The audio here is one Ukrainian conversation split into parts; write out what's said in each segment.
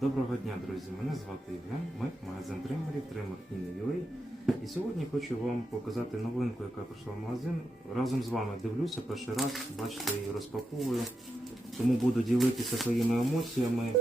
Доброго дня, друзі! Мене звати Євген. Ми магазин тримерів, тример і UA. І сьогодні хочу вам показати новинку, яка прийшла в магазин. Разом з вами дивлюся перший раз, бачите, її розпаковую. Тому буду ділитися своїми емоціями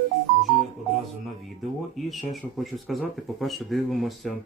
вже одразу на відео. І ще що хочу сказати: по-перше, дивимося,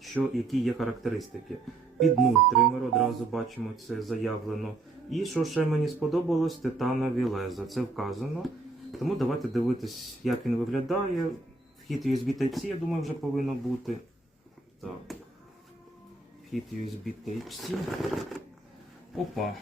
що, які є характеристики. Під нуль тример одразу бачимо, це заявлено. І що ще мені сподобалось, титанові леза. Це вказано. Тому давайте дивитись, як він виглядає. Вхід USB Type-C, я думаю, вже повинно бути. Так. Вхід USB Type-C. Опа.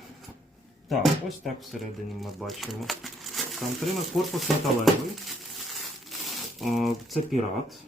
Так, ось так всередині ми бачимо. Там тример корпус металевий. Це пірат.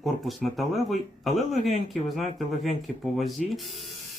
Корпус металевий, але легенький, ви знаєте, легенький по вазі.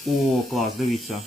О, клас, дивіться.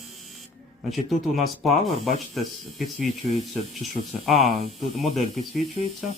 Значить, тут у нас Power, бачите, підсвічується, чи що це? А, тут модель підсвічується.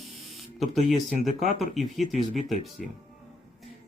Тобто є індикатор і вхід USB Type-C.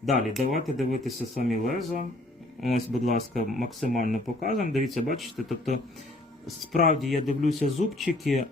Далі, давайте дивитися самі леза. Ось, будь ласка, максимально показуємо. Дивіться, бачите, тобто, справді я дивлюся зубчики, е,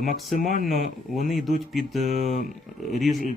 максимально вони йдуть під, е,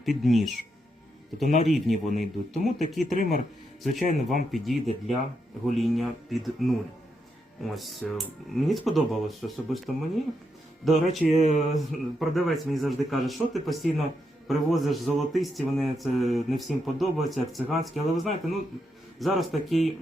під ніж. Тобто на рівні вони йдуть. Тому такий тример, звичайно, вам підійде для гоління під нуль. Ось е, мені сподобалось особисто мені. До речі, е, продавець мені завжди каже, що ти постійно привозиш золотисті, вони це не всім подобається, як циганські. Але ви знаєте, ну зараз такий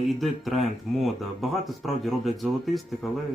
іде тренд, мода. Багато справді роблять золотистих, але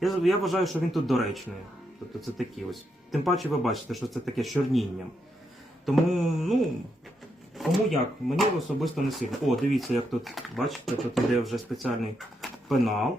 я, я вважаю, що він тут доречний. Тобто це такі ось. Тим паче ви бачите, що це таке з чорнінням. Тому, ну, кому як, мені особисто не сильно. О, дивіться, як тут, бачите, тут іде вже спеціальний пенал.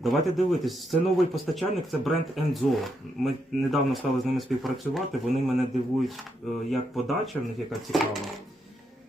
Давайте дивитись, це новий постачальник, це бренд Enzo. Ми недавно стали з ними співпрацювати. Вони мене дивують, е, як подача в них яка цікава.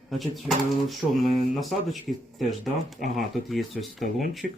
Значить, е, що ми насадочки теж, да? Ага, тут є ось талончик.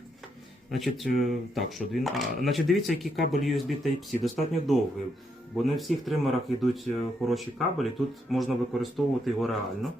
Значить, е, так, що. А, значить, дивіться, який кабель USB Type-C, достатньо довгий. Бо не в всіх тримерах йдуть хороші кабелі, тут можна використовувати його реально.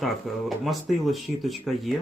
Так, е, мастило, щіточка є.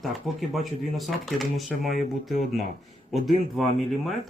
Так, поки бачу дві насадки, я думаю, ще має бути одна. 1-2 мм.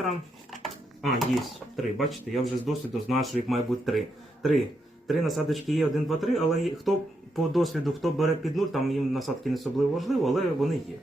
А, є три. Бачите, я вже з досвіду знаю, що їх має бути три. Три. Три насадочки є 1, 2, 3, але хто по досвіду, хто бере під нуль, там їм насадки не особливо важливо, але вони є.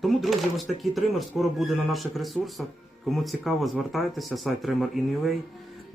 Тому, друзі, ось такий тример скоро буде на наших ресурсах. Кому цікаво, звертайтеся, сайт Trimmer in.ua.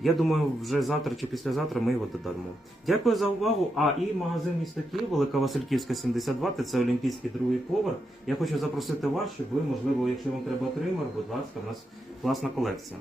Я думаю, вже завтра чи післязавтра ми його додамо. Дякую за увагу. А і магазин міста Київ, Велика Васильківська, 72, це Олімпійський другий поверх. Я хочу запросити вас, щоб ви, можливо, якщо вам треба тример, будь ласка, у нас класна колекція.